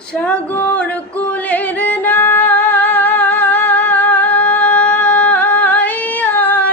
সাগর কুলের না।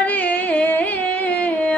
রে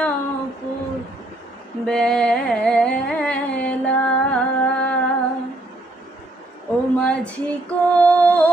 অপুর বেলা। ও মাঝি কোথায়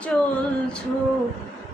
চলছো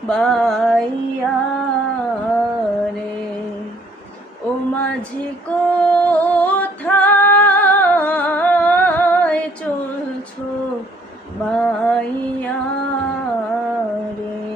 বাইয়া রে? ও মাঝি কোথায় রে।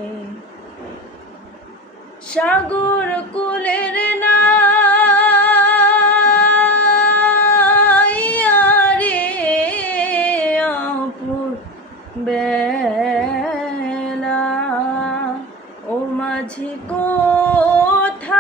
সাগর কুলের না রে অপুর বেলা। ও মাঝি কোথায়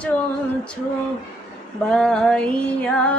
চলছো বাইয়া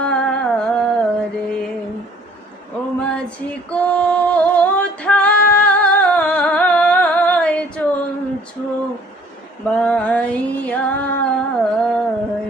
বাইয়া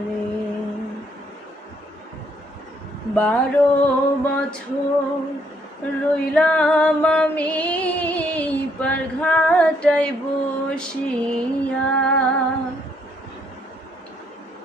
রে বারো বছর রইলাম আমি পার ঘাটাই বসিয়া।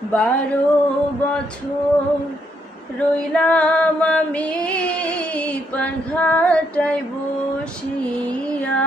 বারো বছর রইলাম আমি পার ঘাটাই বসিয়া।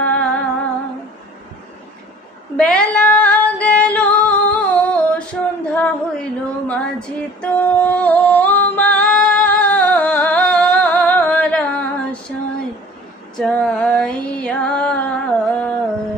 বেলা মাঝি তো আশায় চাইয়া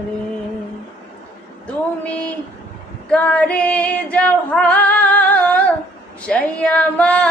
রে তুমি কারে যাহা সাইয়া মাঝি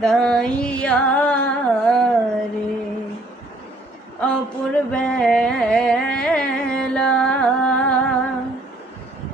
দাইয়া রে অপুর বেলা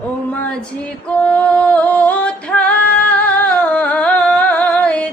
ও মাঝি কোথায়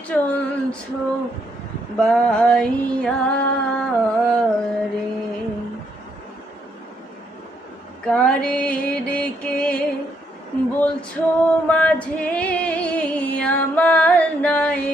চলছো বাইয়া রে কারে ডেকে বলছো মাঝে আমার নাই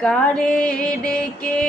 কারে ডেকে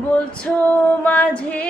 বলছো মাঝে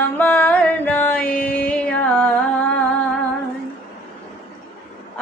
আমার নাই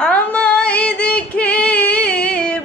আমায় দেখে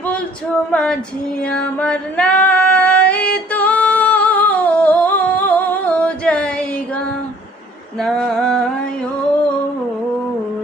বলছো মাঝি আমার নাই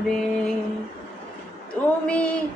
রে তুমি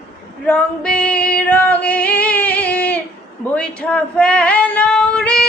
রং বেরঙের বৈঠা ফেলাও রে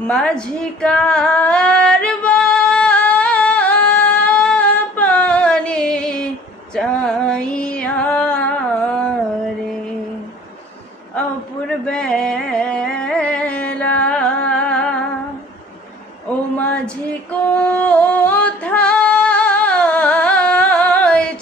মাঝি অপুর বেলা। ও মাঝি কোথায়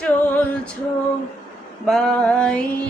চলছো বাইয়া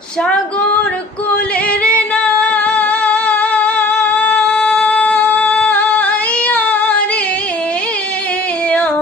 সাগর কুলের না রে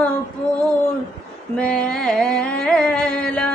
অপুর মেলা।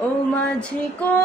ও মাঝি কোথায়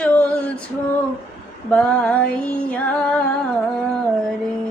চলছো বাইয়া রে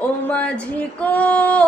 ও মাঝি কোথায়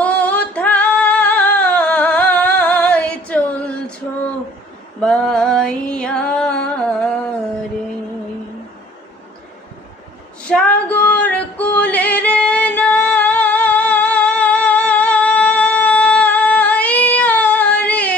বাইয়া রে সাগর কুলের রে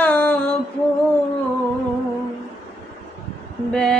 আপু বে